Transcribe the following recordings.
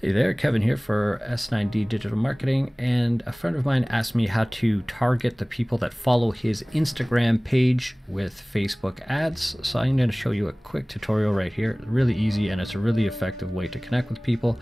Hey there, Kevin here for S9D Digital Marketing, and a friend of mine asked me how to target the people that follow his Instagram page with Facebook ads. So I'm going to show you a quick tutorial right here. Really easy, and it's a really effective way to connect with people,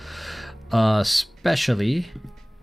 uh, especially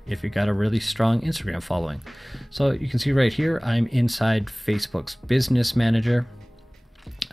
if you've got a really strong Instagram following. So you can see right here, I'm inside Facebook's Business Manager.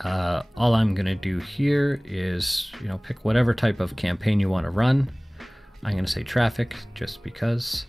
Uh, all I'm going to do here is, you know, pick whatever type of campaign you want to run. I'm going to say traffic just because.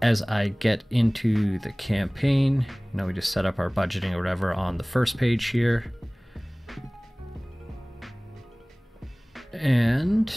As I get into the campaign, you know, we just set up our budgeting or whatever on the first page here. And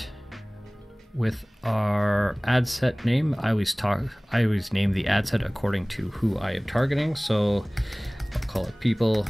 with our ad set name, I always talk I always name the ad set according to who I am targeting. So I'll call it people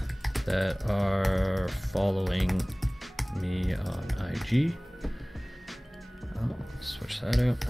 that are following me on IG. Switch that out.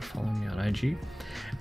Follow me on IG.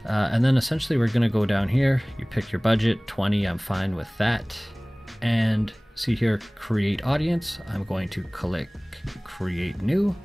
Uh, and then essentially we're going to go down here. You pick your budget, 20, I'm fine with that. And see here, create audience. I'm going to click create new.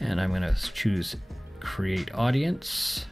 And I'm going to choose create audience.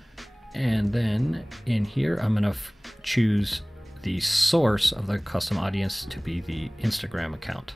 And then in here, I'm going to choose the source of the custom audience to be the Instagram account.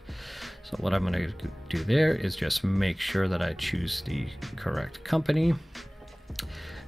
So what I'm going to do there is just make sure that I choose the correct company.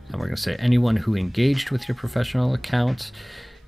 And we're going to say anyone who engaged with your professional account.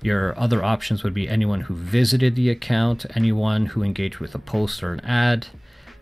Your other options would be anyone who visited the account, anyone who engaged with a post or an ad,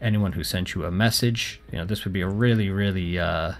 anyone who sent you a message. You know, this would be a really, really uh,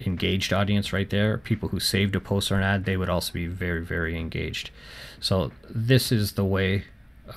engaged audience right there. People who saved a post or an ad, they would also be very, very engaged. So this is the way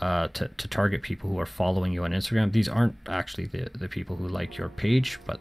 uh, to, to target people who are following you on Instagram. These aren't actually the, the people who like your page, but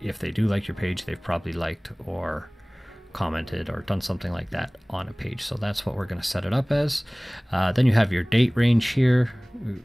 if they do like your page, they've probably liked or commented or done something like that on a page. So that's what we're going to set it up as. Uh, then you have your date range here.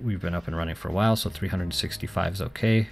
We've been up and running for a while, so 365 is okay.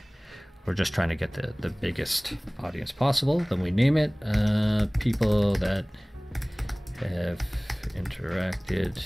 We're just trying to get the, the biggest audience possible. Then we name it uh, people that have interacted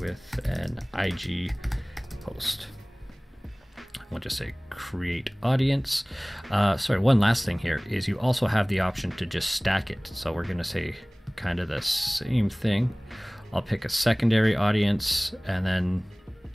with an IG post. We'll just say create audience. Uh, sorry, one last thing here is you also have the option to just stack it. So we're going to say kind of the same thing. I'll pick a secondary audience and then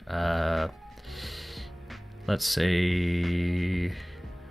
uh, let's say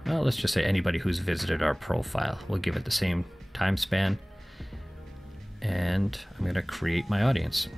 well, let's just say anybody who's visited our profile. We'll give it the same time span. And I'm going to create my audience.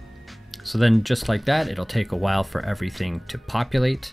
So then just like that, it'll take a while for everything to populate.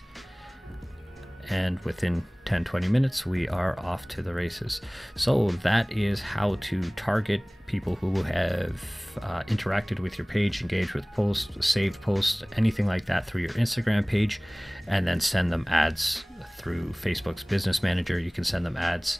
And within 10, 20 minutes, we are off to the races. So that is how to target people who have uh, interacted with your page, engaged with posts, saved posts, anything like that through your Instagram page, and then send them ads through Facebook's Business Manager. You can send them ads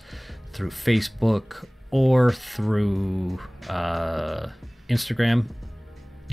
through Facebook or through uh, Instagram.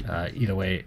Uh, either way,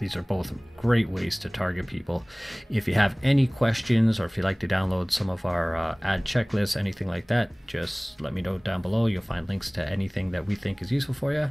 these are both great ways to target people. If you have any questions or if you'd like to download some of our uh, ad checklists, anything like that, just let me know down below. You'll find links to anything that we think is useful for you.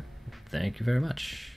Thank you very much.